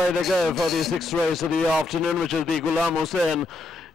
away they go for the sixth race of the afternoon, which is the Gulamhusein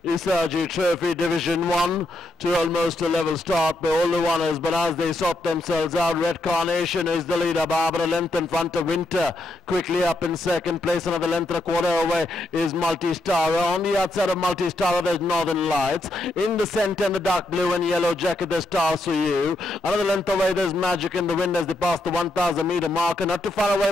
Essaji Trophy Division 1 to almost a level start by all the runners, but as they sort themselves out, Red Carnation is the leader, Barbara length in front of Winter, quickly up in second place, another length and a quarter away is Multi-Star. On the outside of Multi-Star, there's Northern Lights. In the center, in the dark blue and yellow jacket, there's Stars for You. Another length away, there's Magic in the Wind as they pass the 1,000 meter marker. Not too far away,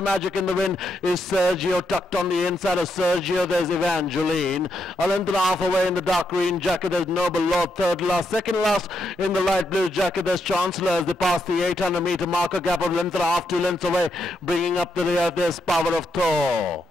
Magic in the Wind is Sergio, tucked on the inside of Sergio, there's Evangeline. A length and a half away in the dark green jacket, there's Noble Lord, third last. Second last in the light blue jacket, there's Chancellor as they pass the 800 meter marker, gap of length and a half, two lengths away, bringing up the rear, there's Power of Thor.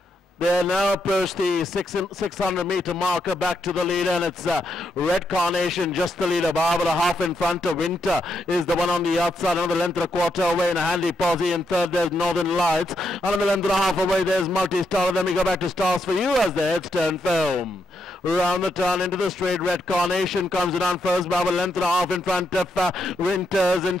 They now approach the six 600 meter marker back to the leader and it's uh, Red Carnation just the leader. Barbara half in front of Winter is the one on the outside. Another length and a quarter away in a handy posse. In third there's Northern Lights. Another length and a half away there's Multi-Star. Then we go back to Stars for You as the heads turn film. Round the turn into the straight. Red Carnation comes down first. Barbara length and a half in front of uh, Winters and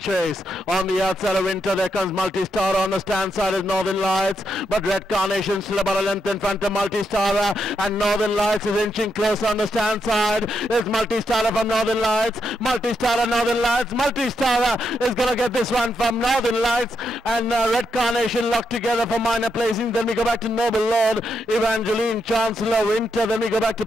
Chase. On the outside of Winter there comes Multi-Star. On the stand side is Northern Lights. But Red Carnation still about a length in front of Multi-Star and Northern Lights is inching close on the stand side. It's Multi-Star from Northern Lights. Multi-Star Northern Lights. Multi-Star is going to get this one from Northern Lights and uh, Red Carnation locked together for minor placing. Then we go back to Noble Lord, Evangeline, Chancellor, Winter. Then we go back to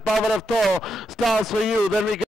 Power of Thor. Stars for you. Then we